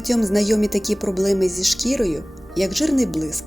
Багатьом знайомі такі проблеми зі шкірою, як жирний блиск,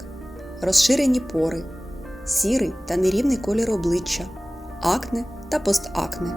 розширені пори, сірий та нерівний колір обличчя, акне та постакне.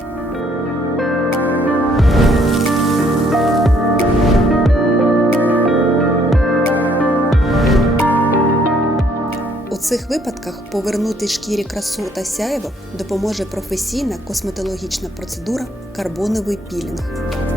У цих випадках повернути шкірі красу та сяйво допоможе професійна косметологічна процедура карбоновий пілінг.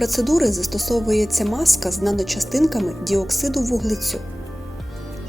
Процедури застосовується маска з наночастинками діоксиду вуглецю.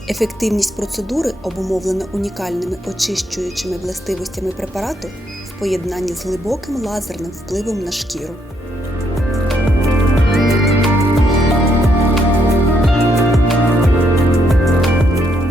Ефективність процедури обумовлена унікальними очищуючими властивостями препарату в поєднанні з глибоким лазерним впливом на шкіру.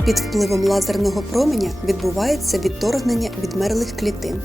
Під впливом лазерного променя відбувається відторгнення відмерлих клітин.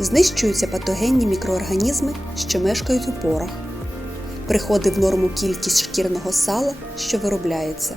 Знищуються патогенні мікроорганізми, що мешкають у порах. Приходить в норму кількість шкірного сала, що виробляється.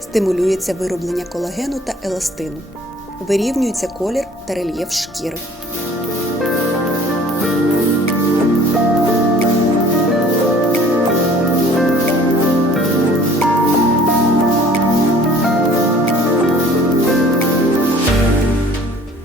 Стимулюється вироблення колагену та еластину. Вирівнюється колір та рельєф шкіри.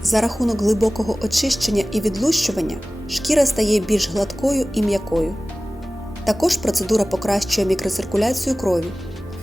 За рахунок глибокого очищення і відлущування шкіра стає більш гладкою і м'якою. Також процедура покращує мікроциркуляцію крові,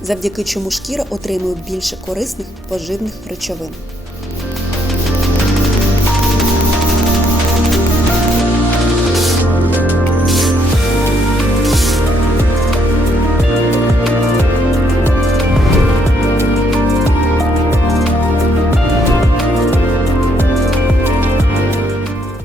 завдяки чому шкіра отримує більше корисних поживних речовин.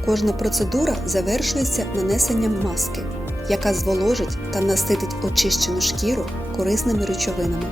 Кожна процедура завершується нанесенням маски, яка зволожить та наситить очищену шкіру корисними речовинами.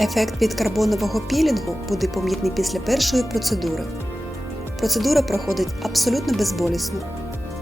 Ефект від карбонового пілінгу буде помітний після першої процедури. Процедура проходить абсолютно безболісно.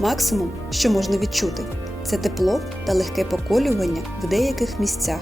Максимум, що можна відчути, це тепло та легке поколювання в деяких місцях.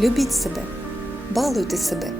Любіть себе, балуйте себе,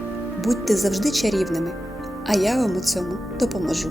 будьте завжди чарівними, а я вам у цьому допоможу.